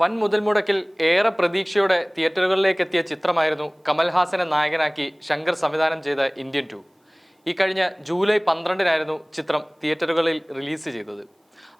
വൻ മുതൽ മുടക്കിൽ ഏറെ പ്രതീക്ഷയോടെ തിയേറ്ററുകളിലേക്ക് എത്തിയ ചിത്രമായിരുന്നു കമൽഹാസനെ നായകനാക്കി ശങ്കർ സംവിധാനം ചെയ്ത ഇന്ത്യൻ ടു. ഈ കഴിഞ്ഞ ജൂലൈ പന്ത്രണ്ടിനായിരുന്നു ചിത്രം തിയേറ്ററുകളിൽ റിലീസ് ചെയ്തത്.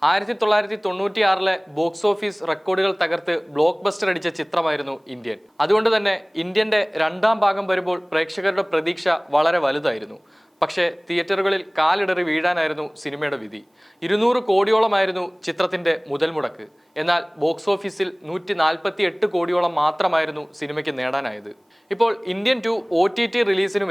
ആയിരത്തി തൊള്ളായിരത്തി തൊണ്ണൂറ്റി ആറിലെ ബോക്സ് ഓഫീസ് റെക്കോർഡുകൾ തകർത്ത് ബ്ലോക്ക് ബസ്റ്റർ അടിച്ച ചിത്രമായിരുന്നു ഇന്ത്യൻ. അതുകൊണ്ട് തന്നെ ഇന്ത്യന്റെ രണ്ടാം ഭാഗം വരുമ്പോൾ പ്രേക്ഷകരുടെ പ്രതീക്ഷ വളരെ വലുതായിരുന്നു. പക്ഷേ തിയേറ്ററുകളിൽ കാലിടറി വീഴാനായിരുന്നു സിനിമയുടെ വിധി. ഇരുന്നൂറ് കോടിയോളമായിരുന്നു ചിത്രത്തിന്റെ മുതൽ മുടക്ക്. എന്നാൽ ബോക്സ് ഓഫീസിൽ നൂറ്റി നാൽപ്പത്തി എട്ട് കോടിയോളം മാത്രമായിരുന്നു സിനിമയ്ക്ക് നേടാനായത്. ഇപ്പോൾ Indian two O T T റിലീസിനും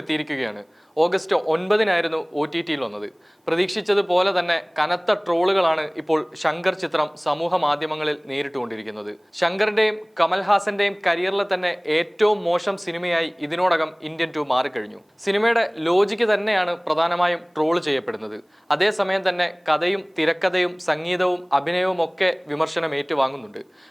എത്തിയിരിക്കുകയാണ്. ഓഗസ്റ്റ് ഒൻപതിനായിരുന്നു ഒ ടി ടിയിൽ വന്നത്. പ്രതീക്ഷിച്ചതുപോലെ തന്നെ കനത്ത ട്രോളുകളാണ് ഇപ്പോൾ ശങ്കർ ചിത്രം സമൂഹ മാധ്യമങ്ങളിൽ നേരിട്ടുകൊണ്ടിരിക്കുന്നത്. ശങ്കറിന്റെയും കമൽഹാസന്റെയും കരിയറിലെ തന്നെ ഏറ്റവും മോശം സിനിമയായി ഇതിനോടകം ഇന്ത്യൻ ടു മാറിക്കഴിഞ്ഞു. സിനിമയുടെ ലോജിക്ക് തന്നെയാണ് പ്രധാനമായും ട്രോൾ ചെയ്യപ്പെടുന്നത്. അതേസമയം തന്നെ കഥയും തിരക്കഥയും സംഗീതവും അഭിനയവും ഒക്കെ വിമർശനം ഏറ്റുവാങ്ങുന്നുണ്ട്.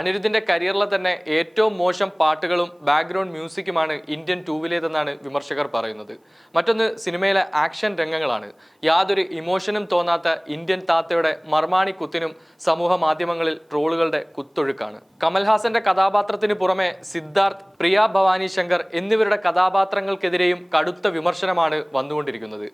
അനിരുദ്ധിന്റെ കരിയറിലെ തന്നെ ഏറ്റവും മോശം പാട്ടുകളും ബാക്ക്ഗ്രൗണ്ട് മ്യൂസിക്കുമാണ് ഇന്ത്യൻ ടൂവിലേതെന്നാണ് വിമർശകർ പറയുന്നത്. മറ്റൊന്ന് സിനിമയിലെ ആക്ഷൻ രംഗങ്ങളാണ്. യാതൊരു ഇമോഷനും തോന്നാത്ത ഇന്ത്യൻ താത്തയുടെ മർമാണി കുത്തിനും സമൂഹ മാധ്യമങ്ങളിൽ ട്രോളുകളുടെ കുത്തൊഴുക്കാണ്. കമൽഹാസന്റെ കഥാപാത്രത്തിന് പുറമെ സിദ്ധാർത്ഥ് പ്രിയ ഭവാനി ശങ്കർ എന്നിവരുടെ കഥാപാത്രങ്ങൾക്കെതിരെയും കടുത്ത വിമർശനമാണ് വന്നുകൊണ്ടിരിക്കുന്നത്.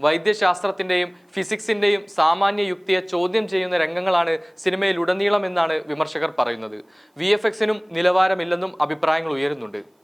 വൈദ്യശാസ്ത്രത്തിന്റെയും ഫിസിക്സിന്റെയും സാമാന്യ യുക്തിയെ ചോദ്യം ചെയ്യുന്ന രംഗങ്ങളാണ് സിനിമയിലുടനീളം എന്നാണ് വിമർശകർ പറയുന്നത്. വി എഫ് എക്സിനും നിലവാരമില്ലെന്നും അഭിപ്രായങ്ങൾ ഉയരുന്നുണ്ട്.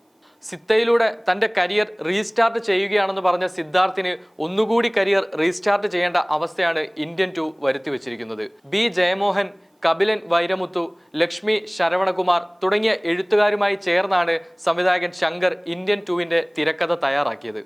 സിത്തയിലൂടെ തന്റെ കരിയർ റീസ്റ്റാർട്ട് ചെയ്യുകയാണെന്ന് പറഞ്ഞ സിദ്ധാർത്ഥിന് ഒന്നുകൂടി കരിയർ റീസ്റ്റാർട്ട് ചെയ്യേണ്ട അവസ്ഥയാണ് ഇന്ത്യൻ ടു വരുത്തി വച്ചിരിക്കുന്നത്. ബി ജയമോഹൻ കപിലൻ വൈരമുത്തു ലക്ഷ്മി ശരവണകുമാർ തുടങ്ങിയ എഴുത്തുകാരുമായി ചേർന്നാണ് സംവിധായകൻ ശങ്കർ ഇന്ത്യൻ ടുവിന്റെ തിരക്കഥ തയ്യാറാക്കിയത്.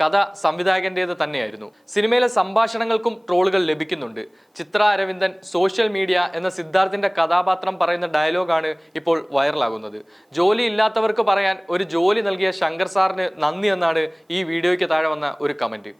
കഥ സംവിധായകന്റേത് തന്നെയായിരുന്നു. സിനിമയിലെ സംഭാഷണങ്ങൾക്കും ട്രോളുകൾ ലഭിക്കുന്നുണ്ട്. ചിത്ര അരവിന്ദൻ സോഷ്യൽ മീഡിയ എന്ന സിദ്ധാർത്ഥിന്റെ കഥാപാത്രം പറയുന്ന ഡയലോഗാണ് ഇപ്പോൾ വൈറലാകുന്നത്. ജോലി ഇല്ലാത്തവർക്ക് പറയാൻ ഒരു ജോലി നൽകിയ ശങ്കർ സാറിന് നന്ദി എന്നാണ് ഈ വീഡിയോയ്ക്ക് താഴെ വന്ന ഒരു കമന്റ്.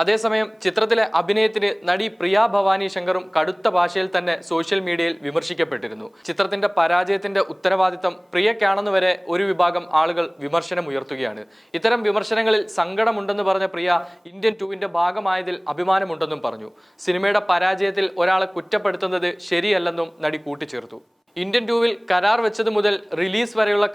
അതേസമയം ചിത്രത്തിലെ അഭിനയത്തിന് നടി പ്രിയ ഭവാനി ശങ്കറും കടുത്ത ഭാഷയിൽ തന്നെ സോഷ്യൽ മീഡിയയിൽ വിമർശിക്കപ്പെട്ടിരുന്നു. ചിത്രത്തിന്റെ പരാജയത്തിന്റെ ഉത്തരവാദിത്തം പ്രിയക്കാണെന്ന് വരെ ഒരു വിഭാഗം ആളുകൾ വിമർശനം ഉയർത്തുകയാണ്. ഇത്തരം വിമർശനങ്ങളിൽ സങ്കടമുണ്ടെന്ന് പറഞ്ഞ പ്രിയ ഇന്ത്യൻ ടൂവിന്റെ ഭാഗമായതിൽ അഭിമാനമുണ്ടെന്നും പറഞ്ഞു. സിനിമയുടെ പരാജയത്തിൽ ഒരാളെ കുറ്റപ്പെടുത്തുന്നത് ശരിയല്ലെന്നും നടി കൂട്ടിച്ചേർത്തു. ഇന്ത്യൻ ടൂവിൽ കരാർ വെച്ചത് മുതൽ റിലീസ് വരെയുള്ള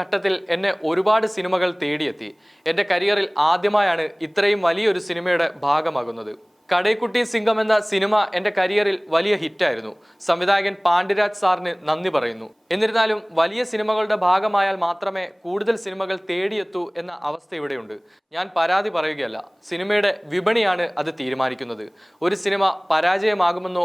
ഘട്ടത്തിൽ എന്നെ ഒരുപാട് സിനിമകൾ തേടിയെത്തി. എന്റെ കരിയറിൽ ആദ്യമായാണ് ഇത്രയും വലിയൊരു സിനിമയുടെ ഭാഗമാകുന്നത്. കടൈക്കുട്ടി സിംഗം എന്ന സിനിമ എന്റെ കരിയറിൽ വലിയ ഹിറ്റായിരുന്നു. സംവിധായകൻ പാണ്ഡ്യരാജ് സാറിന് നന്ദി പറയുന്നു. എന്നിരുന്നാലും വലിയ സിനിമകളുടെ ഭാഗമായാൽ മാത്രമേ കൂടുതൽ സിനിമകൾ തേടിയെത്തൂ എന്ന അവസ്ഥ ഇവിടെയുണ്ട്. ഞാൻ പരാതി പറയുകയല്ല. സിനിമയുടെ വിപണിയാണ് അത് തീരുമാനിക്കുന്നത്. ഒരു സിനിമ പരാജയമാകുമെന്നോ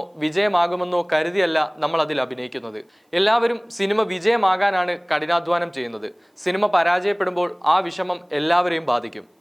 വിജയമാകുമെന്നോ കരുതിയല്ല നമ്മൾ അതിൽ അഭിനയിക്കുന്നത്. എല്ലാവരും സിനിമ വിജയമാകാനാണ് കഠിനാധ്വാനം ചെയ്യുന്നത്. സിനിമ പരാജയപ്പെടുമ്പോൾ ആ വിഷമം എല്ലാവരെയും ബാധിക്കും.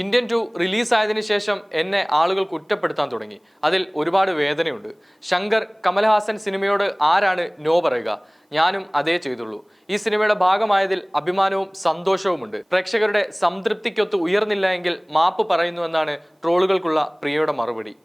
ഇന്ത്യൻ ടു റിലീസായതിനു ശേഷം എന്നെ ആളുകൾ കുറ്റപ്പെടുത്താൻ തുടങ്ങി. അതിൽ ഒരുപാട് വേദനയുണ്ട്. ശങ്കർ കമൽഹാസൻ സിനിമയോട് ആരാണ് നോ പറയുക? ഞാനും അതേ ചെയ്തുള്ളൂ. ഈ സിനിമയുടെ ഭാഗമായതിൽ അഭിമാനവും സന്തോഷവുമുണ്ട്. പ്രേക്ഷകരുടെ സംതൃപ്തിക്കൊത്ത് ഉയർന്നില്ല എങ്കിൽ മാപ്പ് പറയുന്നുവെന്നാണ് ട്രോളുകൾക്കുള്ള പ്രിയയുടെ മറുപടി.